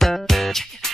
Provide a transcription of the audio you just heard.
Check it. out.